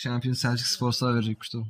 Champion Selçuk Sports'a kapanmasın.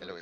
Hello.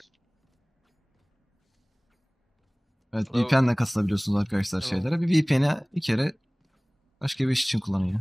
Evet Bravo. VPN'le katılabiliyorsunuz arkadaşlar Bravo. şeylere. Bir VPN'i bir kere başka bir iş için kullanıyor.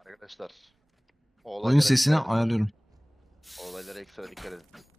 Arkadaşlar. Oyun sesini ayarlıyorum. Olaylara ekstra dikkat edin.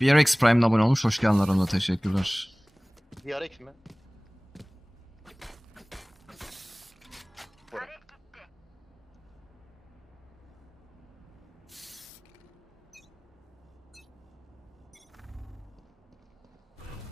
BRX Prime'le abone olmuş. Hoş geldinler ona teşekkürler. DRX mi?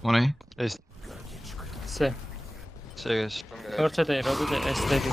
O ne? C. C guys. Ortada, ortada, STB.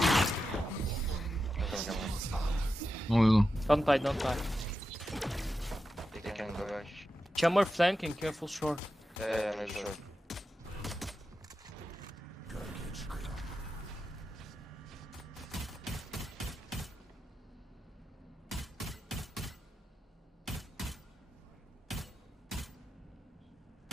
Ne oluyor oğlum? Don't die, don't die. They can go back. Chamber flanking, careful short. Yeah, maybe sure.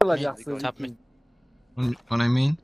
Alacaksın. Tap mid. O ne mean?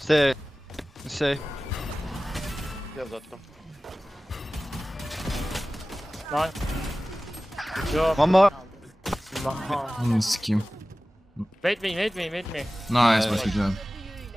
C. C. Biraz attım. One more. Nice. Onu sikeyim. Wait me, wait me, wait me. Nice başka job.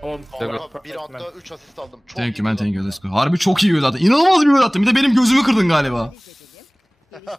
On. Ama bir roundda 3 asist aldım. Çok Thank you iyi man bir thank you let's go. Harbi çok iyi öyle attın. İnanılmaz bir öyle attın. Bir de benim gözümü kırdın galiba.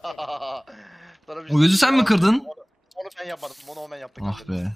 Sana bir O gözü sen mi kırdın? Onu, onu ben yapmadım. Onu ben yaptım. Ah be.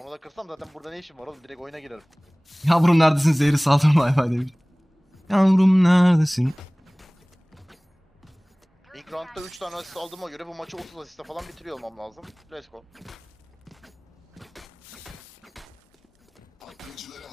Onu da kırsam zaten burada ne işim var oğlum? Direkt oyuna girerim. Yavrum neredesin zehri saldım bay bay demiş. Yavrum neredesin? İlk roundda 3 tane asist aldığıma göre bu maçı 30 asiste falan bitiriyor olmam lazım. Let's go.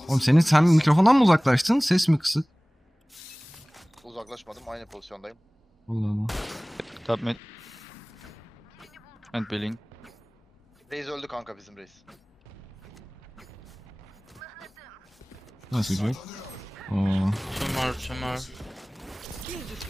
Oğlum senin sen mikrofondan mı uzaklaştın? Ses mi kısık? Uzaklaşmadım. Aynı pozisyondayım. Allah Allah. Top mid. And billing. Reis öldü kanka bizim reis. Nasıl job? Two more.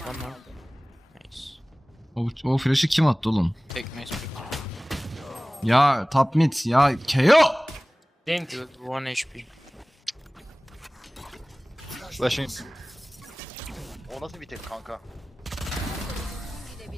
One more. Nice. O, o flash'ı kim attı oğlum? Ya top mid ya KO! Good, one HP. Flashing. O nasıl bir tek kanka?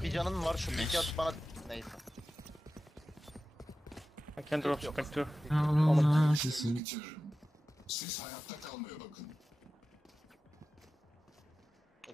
Bir canın var şu peki at bana neyse. I can drop Spectre. Yavrum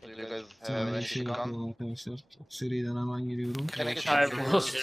neredesin? You guys have şey yapalım arkadaşlar. Çok seriden hemen geliyorum. Can I get I shot? lost.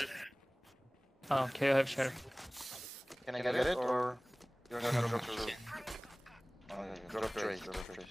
Oh, okay, I have sheriff. Can I get it or you're gonna drop? Oh, yeah, yeah. Drop trace, drop trace.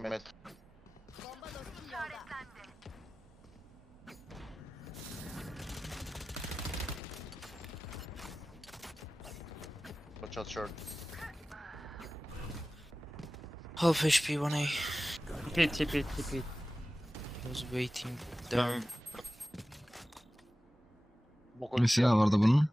Muhammed. Bomba dostum yolda. Watch out short. Half HP, one A. TP, TP, TP. was waiting there. Bok Ne silah vardı bunun?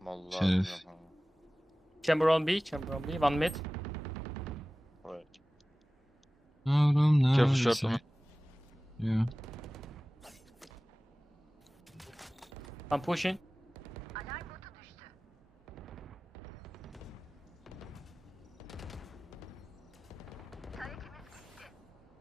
Vallahi bilmiyorum. Chamber on B, chamber on B, one mid. Evet. Yavrum careful short neredesin? Ya. I'm pushing.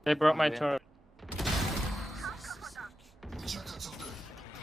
They broke my Okay. turret.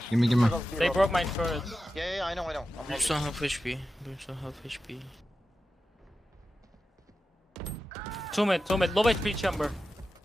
Gimme gimme. They broke my turret. Yeah, yeah, yeah, I know, I know. I'm holding. Brimstone half HP. Brimstone half HP. Two mid, two mid. Low HP chamber.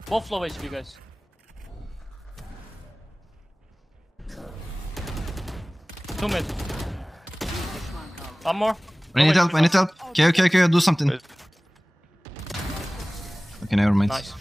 Both low HP guys. Two mid. One more. I need help, I need help. Okay, KO, KO, do something. Okay, never mind. Nice.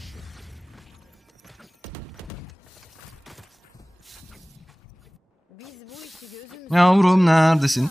Yavrum neredesin?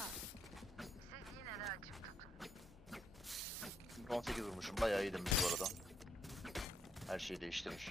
18 vurmuşum. Bayağı iyiydim bu arada. Her şeyi değiştirmiş.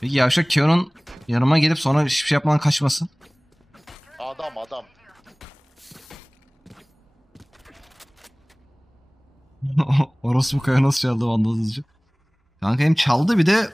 Peki yavşak Keo'nun yanıma gelip sonra hiçbir şey yapmadan kaçmasın. Adam adam. Orospu Kaya nasıl çaldı vandal hızlıca. Kanka hem çaldı bir de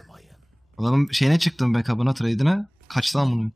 adamın şeyine çıktım backup'ına trade'ine. Kaçtı lan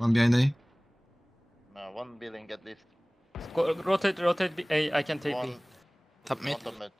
Lan bir ayındayım. No, one billing at least. Go, rotate, rotate. B. A. I can take One, B. Top mid. one top mid.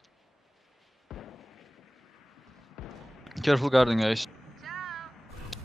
Careful guarding guys.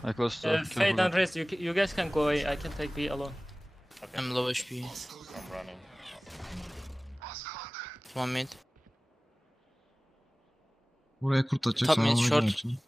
I close to Uh, Fade and. Raze, you, you guys can go A. I can take B alone. I'm low HP. I'm running. One mid. Buraya kurt atacak. Top mid, short. açın.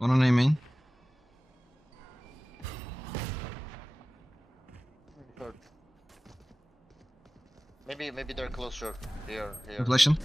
Ona ne main? Short. Maybe maybe they're close short. Here here. Flash'ın.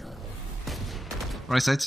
Right side.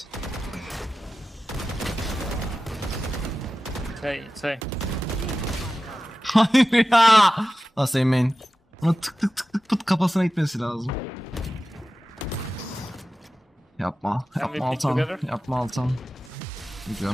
Say, say. Hayır ya. Lan main. Ona tık tık tık tık pıt kafasına gitmesi lazım. Yapma. Yapma Altan. Yapma Altan. Güzel.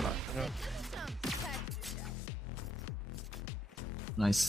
Nice.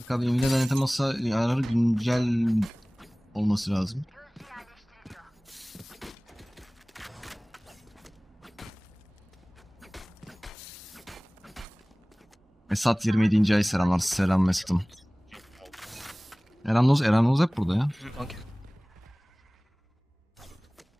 Bakalım Emine denetim olsa ayarları güncel olması lazım. Esat 27. ay selamlar. Selam Mesut'um. Eren Oz, Eren Oz hep burada ya. Okay.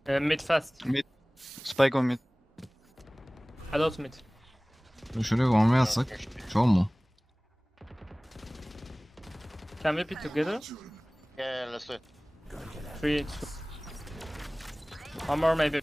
Uh, mid fast. Spike on mid. Lost mid. Şuraya way atsak. Çoğu mu? Can we pick together? Yeah, let's do it. Three, two. One more maybe.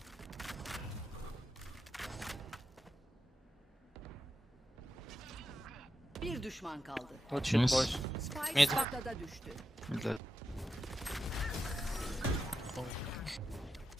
Bir düşman kaldı. Good shit Nice. boys. Spike Mid. ortada düştü. Mid left.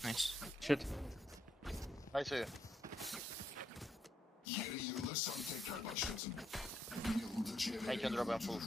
Nice. Shit. See you. I can drop and full.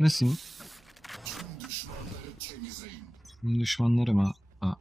Nesin? Benim düşmanlarım ha. ha.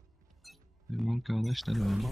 Benim arkadaşlarım.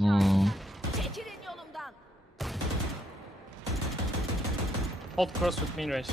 Oo. Çekilin yolumdan. Hold cross with me, Raze.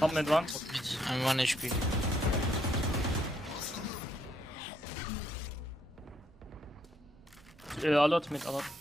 Top mid one. I'm 1 HP. Uh, a lot mid, a lot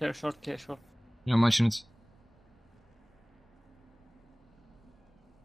Care short, care short. Ya maçınız.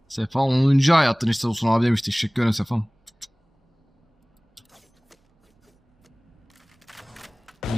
Sefa 10. ay attın işte olsun abi demişti. Teşekkür ederim Sefam.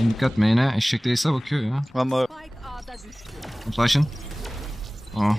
Dikkat main'e eşek değilse bakıyor ya. Düştü. Flash'ın. Aa.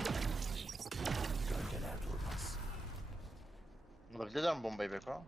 Baktılar mı bombayı Beko?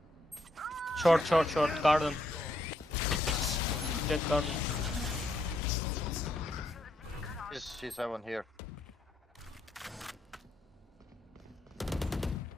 Short, short, short, garden. Jet garden. She's heaven here.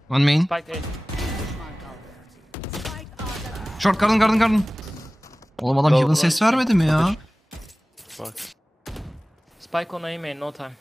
One main. Spike A. Short garden garden garden. Oğlum adam Heaven ses vermedi mi ya? Spike on A main, no time.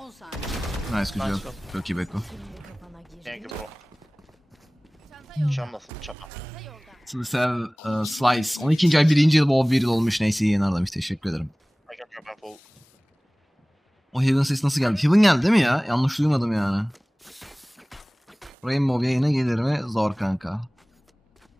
10 saniye. Nice güzel. Nice job. Çok iyi Beko. Kafana girdi. Thank you bro. Çanta yolda. Çamlasın çapa. Çanta yolda. Slicev uh, Slice. 12. ay 1. yıl bu 1 yıl olmuş. Neyse iyi yayınlar demiş. Teşekkür ederim. I. O Heaven sesi nasıl geldi? Heaven geldi değil mi ya? Yanlış duymadım yani. Rainbow yayına gelir mi? Zor kanka.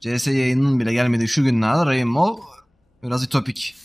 CS yayının bile gelmediği şu günlerde Rainbow biraz ütopik.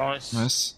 Nice. Nice.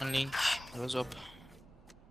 One link. Goes up.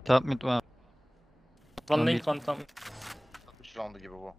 Top mid var. One link, one top. 3 roundu gibi bu.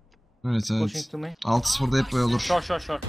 Evet Pushing evet. to me. 6-0'da hep böyle olur. Short, short, short.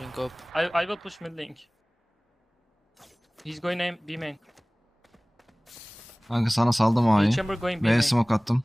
Link up. I, I will push mid link. He's going aim, B main. Kanka sana saldım A'yı. chamber going B main. smoke attım.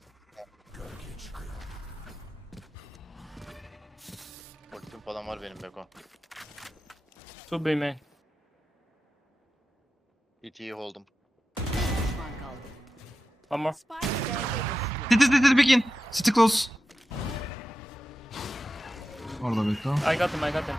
Falan var benim Beko. Two B main. ET'yi hold'um. Düşman kaldı. One more. Düştü. Titi titi begin. City close. Orada bekle. I got him, I got him.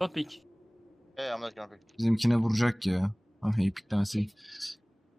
Don't peek. Hey I'm not gonna pick. Bizimkine vuracak ya. Ah iyi piklemesi.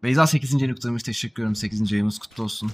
Beyza 8. ayını kutlamış. Teşekkür ederim. 8. ayımız kutlu olsun.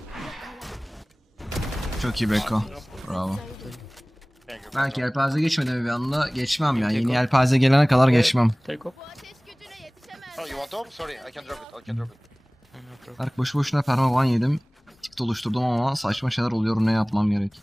Çok iyi Beko. Bravo. Belki yelpaze geçmedi mi bir anda? Geçmem ya. Yeni yelpaze gelene kadar geçmem. Take off. Bu ateş gücüne yetişemez. Oh you want top? Sorry I can drop it. I can drop it. No problem. Berk boşu boşuna perma ban yedim. Tikte oluşturdum ama saçma şeyler oluyor. Ne yapmam gerek?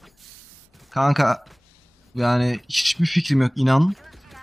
Kanka yani hiçbir fikrim yok inan.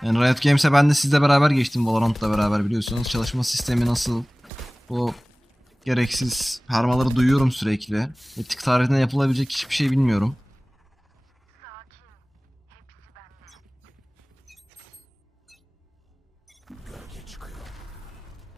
Yani Riot Games'e ben de sizle beraber geçtim Valorant'la beraber biliyorsunuz. Çalışma sistemi nasıl? Bu gereksiz permaları duyuyorum sürekli. Etik tarihinde yapılabilecek hiçbir şey bilmiyorum.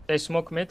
They smoke mid.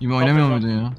Yumi oynamıyor muydun ya?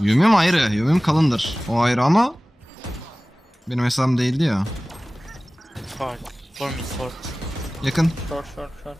Yumi mi ayrı? Yumi'm kalındır. O ayrı ama benim hesabım değildi ya. Far. For me, for. Yakın. Short, short, short.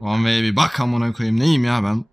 One way bir bak amına koyayım neyim ya ben?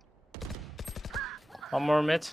One more mid.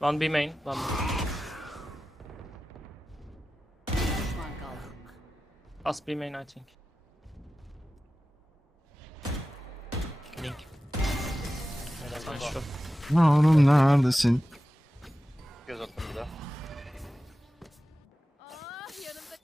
One B main. One Düşman Last B main, I think. Link. Nice shot. Yavrum neredesin? Göz attım bir daha. Ah yanımda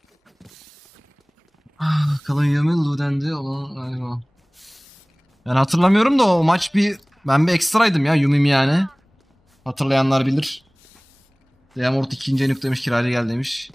Ah, Kalın Yumi Luden'di olan galiba. Ben hatırlamıyorum da o maç bir ben bir ekstraydım ya Yumi'm yani. Hatırlayanlar bilir. Deamort ikinci ayını demiş kiracı gel demiş.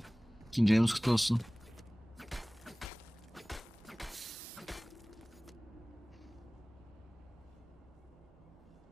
İkinci ayımız kutlu olsun.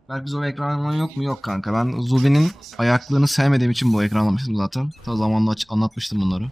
Belki Zoe ekranlaman yok mu? Yok kanka. Ben Zuvi'nin ayaklığını sevmediğim için bu ekranlamıştım zaten. Ta zamanında anlatmıştım bunları.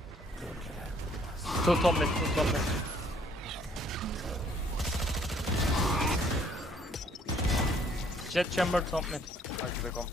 Top mid, two top mid. Jet chamber top mid. Hadi.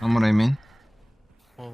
Ama Rayman. Oh,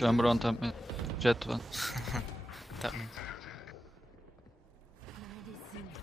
Chamber on top mid. Jet one. that means.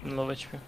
Low HP.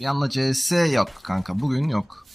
Bir anda CS yok kanka. Bugün yok.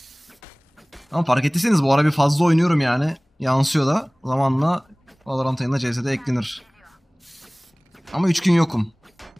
Ama fark ettiyseniz bu ara bir fazla oynuyorum yani. Yansıyor da. Zamanla Valorant ayında CS'de eklenir. Ama 3 gün yokum.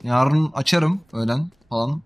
Yarın açarım öğlen falan.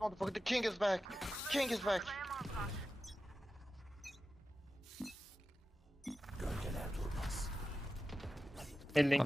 Motherfucker the king is back. King is back. Mid link.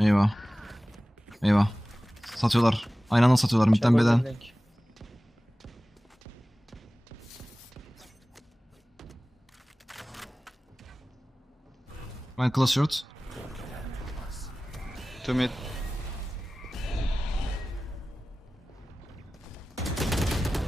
Eyvah. Eyvah. Satıyorlar. Aynı anda satıyorlar midden beden. link. Ben close short. Two mid.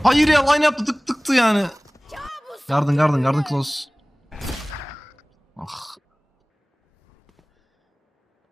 Hayır ya line yaptı tık tıktı yani. Garden garden garden close. Ah.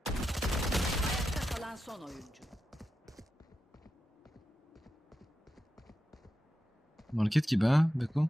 Ayakta kalan son oyuncu. Market gibi ha Beko.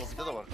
Lobide de var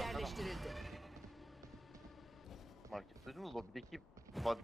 Mu lobideki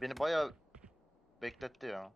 beni bayağı bekletti ya.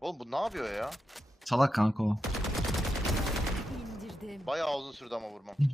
Oğlum bu ne yapıyor ya? Salak kanka o. İndirdim. Bayağı uzun sürdü ama vurmam.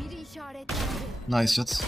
Biri işaretlendi. Nice shot.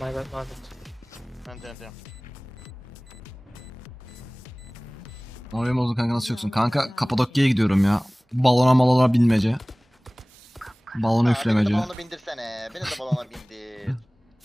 My bad, my bad. Enti enti. Oraya mı oldu kanka nasıl yoksun? Kanka Kapadokya'ya gidiyorum ya. Balona malona binmece. Balona Ha, üflemece. Beni de balona bindirsene. Beni de balona bindir.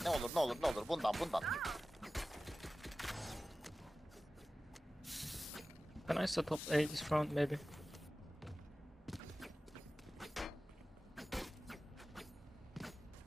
ne olur ne olur ne olur bundan bundan. Can I set up A this round, maybe?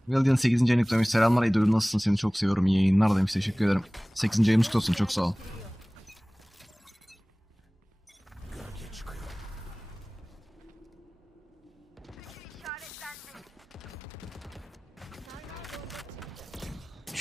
Wildian 8. ayını kutlamış. Selamlar Eylül nasılsın seni çok seviyorum. İyi yayınlar demiş. Teşekkür ederim. 8. ayımız kutlu olsun. Çok sağ ol.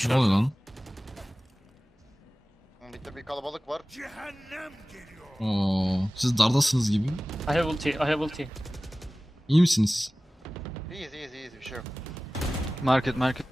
Ne oluyor lan? Hı, Bir de bir kalabalık var. Oo, siz dardasınız gibi. I have ulti, I have ulti. İyi misiniz? Easy easy easy bir şey yok. Market, market.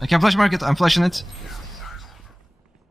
I can flash market. I'm flashing it.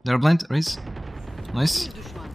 They're blind. Raise. Nice.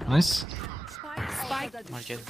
Nice. Market.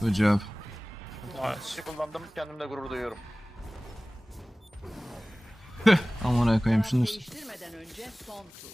Good job. Şey kullandım kendimle gurur duyuyorum. Aman koyayım şunu. Değiştirmeden önce son tur.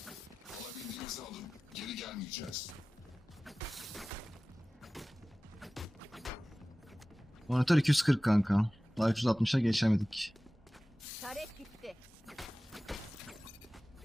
Monitör 240 kanka. Daha 360'a geçemedik. Taret gitti.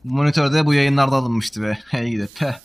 Bu monitör de bu yayınlarda alınmıştı be. Hey gidi. Peh.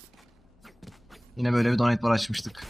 Yine böyle bir donate bar açmıştık.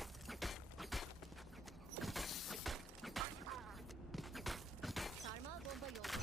Sarmal bomba yolda.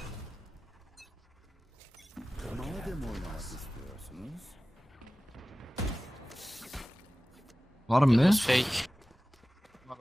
Var mı be? fake.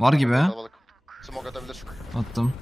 Var gibi ha. Kalabalık. Smoke atabilir. Attım.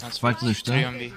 That's Spike fake. düştü. 3 on B.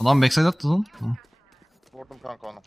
Adam backside attı lan. Hı. Vurdum kanka onu.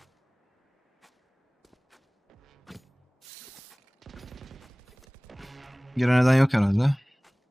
Giren neden yok herhalde.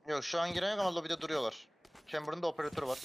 Yok şu an giren yok ama lobide duruyorlar. Chamber'ın da operatörü var.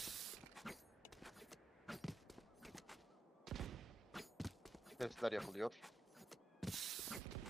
Testler yapılıyor.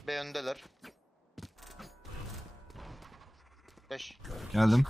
B öndeler. 5 Geldim.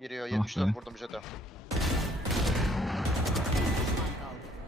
giriyor Ah 74 be. vurdum jete.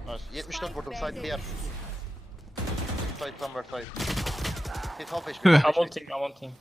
Nice. 74 vurdum side diğer. düştü. Side somewhere side. Hit half HP. I'm ulting, I'm ulting.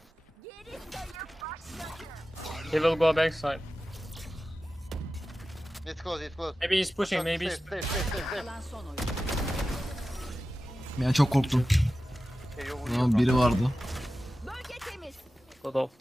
He will go backside. It's close it's close. Maybe he's pushing, maybe he's... Safe safe safe safe Ben çok korktum. Ama biri vardı. Bölge temiz. Off.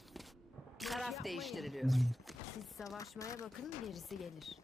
Taraf değiştiriliyor. Siz savaşmaya bakın gerisi gelir.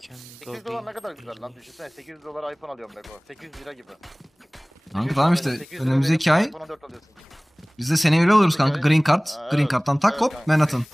Can 800 go dolar ne kadar güzel lan düşünsene 800 dolar iPhone alıyorum Beko 800 lira gibi Kanka 800 tamam işte 800 lira önümüzdeki verip ay iPhone'a 4 alıyorsun. biz de seneye öyle oluruz kanka. Green card. Aa, Green evet. card'dan tak Evet hop kanka. Manhattan.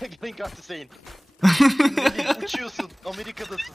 Green Card Hüseyin uçuyorsun Amerika'dasın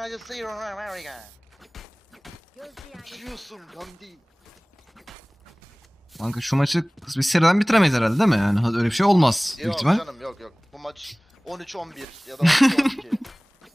United States of America Uçuyorsun Gandhi Kanka şu maçı biz seriden bitiremeyiz herhalde değil mi? Yani öyle bir şey olmaz büyük Yok ihtimal. canım yok yok Bu maç 13-11 ya da 12-12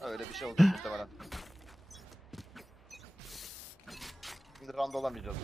Öyle bir şey olacak muhtemelen Şimdi round olamayacağız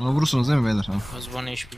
Ona vurursunuz değil mi beyler? Ha. Was 1 HP.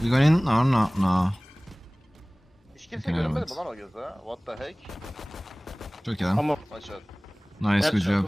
We going in? No, no, no. Hiç kimse Evet. görünmedi mi lan o göze? What the heck? Çok iyi lan. Off. Maçlar. Nice, good job.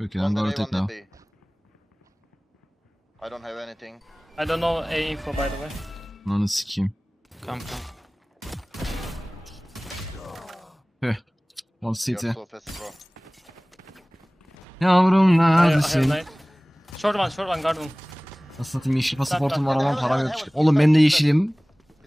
Çok iyi lan. Go rotate now. I don't have anything. I don't know A info, by the way. Onu sikeyim. Come, come. One You're city. so fast, bro. Yavrum I, I have neredesin? nine. Short one, short one, guard one. Nasıl satayım yeşil pasaportum var ama param yok. Oğlum ben de yeşilim.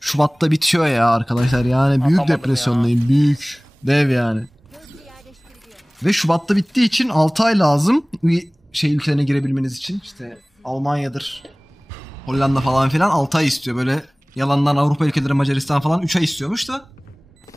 Şubat'ta bitiyor ya arkadaşlar yani büyük Atamadım depresyondayım. Büyük. Dev yani. Ve Şubat'ta bittiği için 6 ay lazım şey ülkelerine girebilmeniz için. İşte Almanya'dır, Hollanda falan filan 6 ay istiyor. Böyle yalandan Avrupa ülkeleri Macaristan falan 3 ay istiyormuş da.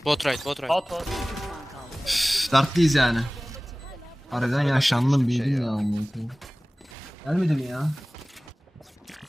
Bot right, bot right. Üf, dertliyiz yani. Harbiden yaşandım bildim ya. amına koyayım. Gelmedi mi ya?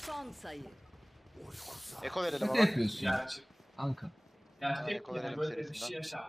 Son sayı. Eko verelim Ne ama. yapıyorsun? Kanka. Eko verelim serisinden.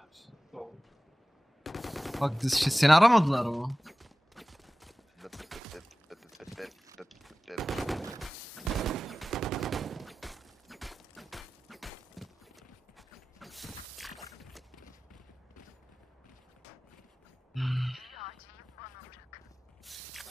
Bak şey, seni aramadılar mı?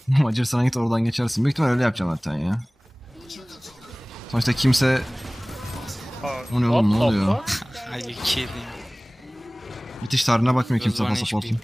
Macaristan'a git oradan geçersin. Büyük ihtimal öyle yapacağım zaten ya. Sonuçta kimse... O ne oğlum, ne oluyor? you kidding? Bitiş tarihine bakmıyor kimse. HP. Neredesin?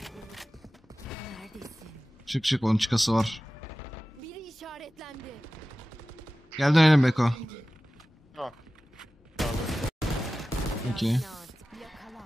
Çık çık onun çıkası var. Biri işaretlendi. Gel dönelim Beko. Yakala.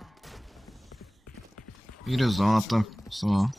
Giriyoruz zaman attım. Tamam.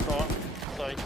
Eko. Side.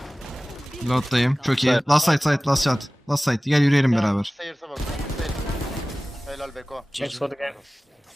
Load'dayım. Çok iyi. Last side side last shot. Last side. Gel yürüyelim beraber. Stairs'e bak. Helal Beko. Thanks for the game.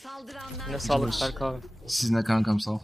Saldıranlar Yine sağlık Berk abi. Siz ne kankam sağ ol.